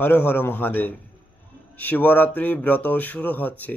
হর হর মহাদেব। শিবরাত্রি ব্রত শুরু হচ্ছে।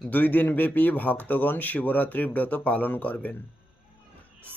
দুই দিনব্যাপী ভক্তগণ শিবরাত্রি ব্রত পালন করবেন।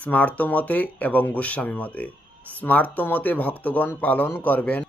স্মার্ত মতে এবং গোস্বামী মতে। স্মার্ত মতে ভক্তগণ পালন করবেন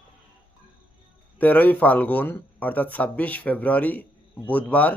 তেরোই ফাল্গুন, অর্থাৎ ছাব্বিশ ফেব্রুয়ারি, বুধবার,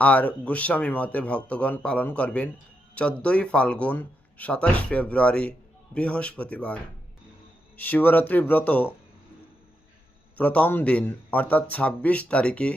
আর গোস্বামী মতে ভক্তগণ পালন করবেন চোদ্দোই ফাল্গুন, সাতাশ ফেব্রুয়ারি, বৃহস্পতিবার। শিবরাত্রি ব্রত প্রথম দিন, অর্থাৎ ছাব্বিশ তারিখে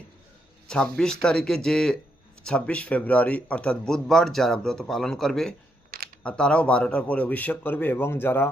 ছাব্বিশ তারিখে যে ছাব্বিশ ফেব্রুয়ারি, অর্থাৎ বুধবার যারা ব্রত পালন করবে তারাও বারোটার পরে অভিষেক করবে এবং যারা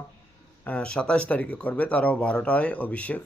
সাতাশ তারিখে করবে, তারাও বারোটায় অভিষেক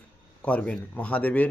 করবেন। মহাদেবের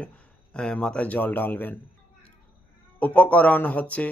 মাথায় জল ঢালবেন। উপকরণ হচ্ছে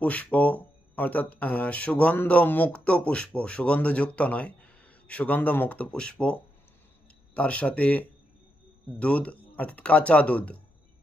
পুষ্প, অর্থাৎ সুগন্ধ মুক্ত পুষ্প, সুগন্ধযুক্ত নয় সুগন্ধ মুক্ত পুষ্প। তার সাথে দুধ অর্থাৎ কাঁচা দুধ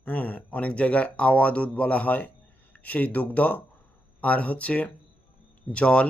হ্যাঁ অনেক জায়গায় আওয়া দুধ বলা হয়, সেই দুগ্ধ। আর হচ্ছে জল,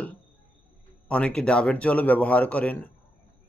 অনেকে ডাবের জলও ব্যবহার করেন।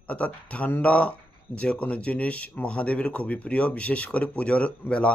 অর্থাৎ ঠান্ডা যে কোনো জিনিস মহাদেবের খুবই প্রিয়, বিশেষ করে পুজোর বেলা।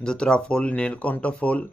ধুতরা ফুল, নীলকণ্ঠ ফুল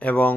এবং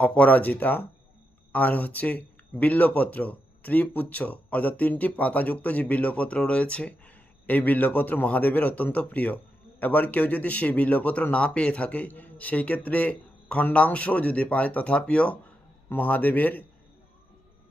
অপরাজিতা। আর হচ্ছে বিল্লপত্র, ত্রিপুচ্ছ, অর্থাৎ তিনটি পাতাযুক্ত যে বিল্লপত্র রয়েছে এই বিল্লপত্র মহাদেবের অত্যন্ত প্রিয়। এবার কেউ যদি সেই বিল্লপত্র না পেয়ে থাকে, সেই ক্ষেত্রে খণ্ডাংশ যদি পায়, তথাপিও মহাদেবের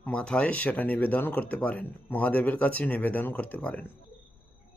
মাথায় সেটা নিবেদন করতে পারেন, মহাদেবের কাছে নিবেদন করতে পারেন।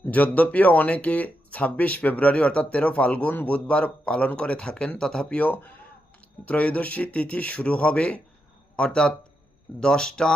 যদ্যপিও অনেকে ছাব্বিশ ফেব্রুয়ারি অর্থাৎ তেরো ফাল্গুন বুধবার পালন করে থাকেন, তথাপিও ত্রয়োদশী তিথি শুরু হবে অর্থাৎ দশটা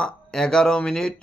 এগারো মিনিট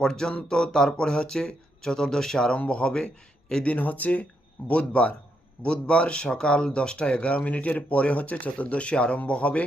পর্যন্ত, তারপরে হচ্ছে চতুর্দশী আরম্ভ হবে। এই দিন হচ্ছে বুধবার। বুধবার সকাল দশটা এগারো মিনিটের পরে হচ্ছে চতুর্দশী আরম্ভ হবে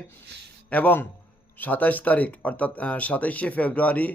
এবং সাতাশ তারিখ, অর্থাৎ সাতাইশে ফেব্রুয়ারি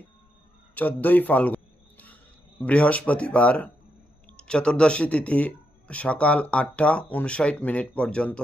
চোদ্দোই ফাল্গুন বৃহস্পতিবার চতুর্দশী তিথি সকাল আটটা উনষাট মিনিট পর্যন্ত।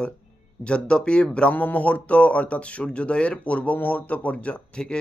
যদ্যপি ব্রহ্ম মুহূর্ত অর্থাৎ সূর্যোদয়ের পূর্ব মুহূর্ত পর্যন্ত থেকে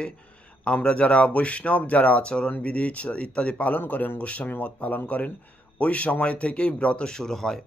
আমরা যারা বৈষ্ণব, যারা আচরণবিধি ইত্যাদি পালন করেন, গোস্বামী মত পালন করেন, ওই সময় থেকেই ব্রত শুরু হয়।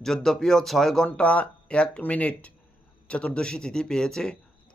যদ্যপিও ছয় ঘণ্টা এক মিনিট চতুর্দশী তিথি পেয়েছে,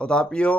তথাপিও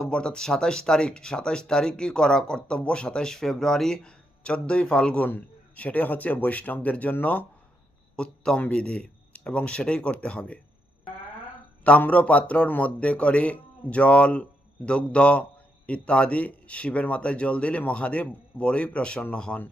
অর্থাৎ সাতাশ তারিখ সাতাশ তারিখই করা কর্তব্য সাতাশ ফেব্রুয়ারি চোদ্দোই ফাল্গুন সেটাই হচ্ছে বৈষ্ণবদের জন্য উত্তম বিধি এবং সেটাই করতে হবে। তাম্র পাত্রর মধ্যে করে জল, দুগ্ধ ইত্যাদি শিবের মাথায় জল দিলে মহাদেব বড়ই প্রসন্ন হন।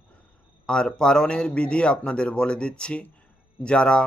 আর পারণের বিধি আপনাদের বলে দিচ্ছি, যারা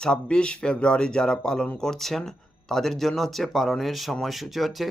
ছাব্বিশ ফেব্রুয়ারি যারা পালন করছেন, তাদের জন্য হচ্ছে পালনের সময়সূচি হচ্ছে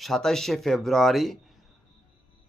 সাতাইশে ফেব্রুয়ারি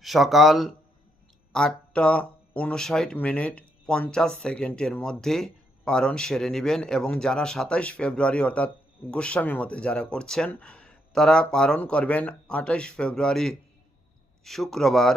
সকাল আটটা উনষাট মিনিট পঞ্চাশ সেকেন্ডের মধ্যে পালন সেরে নেবেন এবং যারা সাতাইশ ফেব্রুয়ারি অর্থাৎ গোস্বামী মতে যারা করছেন তারা পালন করবেন আঠাইশ ফেব্রুয়ারি শুক্রবার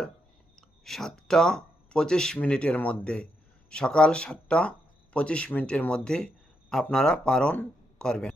সাতটা পঁচিশ মিনিটের মধ্যে। সকাল সাতটা পঁচিশ মিনিটের মধ্যে আপনারা পালন করবেন।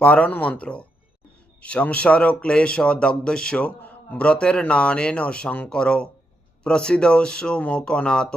পারণ মন্ত্র। সংসার ক্লেশ দগ্ধস্য ব্রতের নানেন শঙ্কর। প্রসিদ্ধ সুমুখনাথ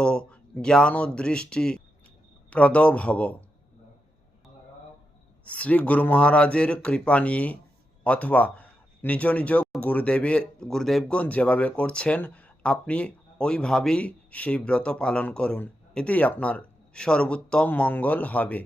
জ্ঞান দৃষ্টি প্রদ ভব শ্রী গুরু মহারাজের কৃপা নিয়ে অথবা নিজ নিজ গুরুদেবে, গুরুদেবগণ যেভাবে করছেন, আপনি ওইভাবেই সেই ব্রত পালন করুন। এতেই আপনার সর্বোত্তম মঙ্গল হবে।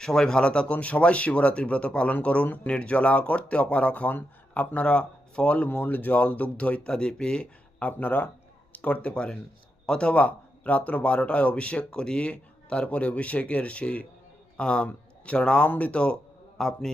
সবাই ভালো থাকুন, সবাই শিবরাত্রি ব্রত পালন করুন। নির্জলা করতে অপারক হন আপনারা ফল, মূল, জল, দুগ্ধ ইত্যাদি পেয়ে আপনারা করতে পারেন। অথবা রাত্র বারোটায় অভিষেক করিয়ে তারপরে অভিষেকের সেই চরণামৃত আপনি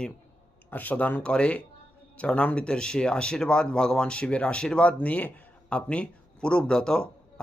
আস্বাদন করে। চরণামৃতের সে আশীর্বাদ, ভগবান শিবের আশীর্বাদ নিয়ে আপনি পুরো ব্রত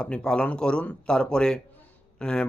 আপনি পালন করুন। তারপরে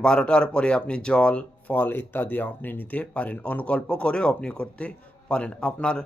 বারোটার পরে আপনি জল, ফল ইত্যাদি আপনি নিতে পারেন। অনুকল্প করেও আপনি করতে পারেন। আপনার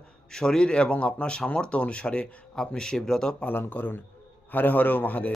শরীর এবং আপনার সামর্থ্য অনুসারে আপনি শিবব্রত পালন করুন। হরে হরে মহাদেব।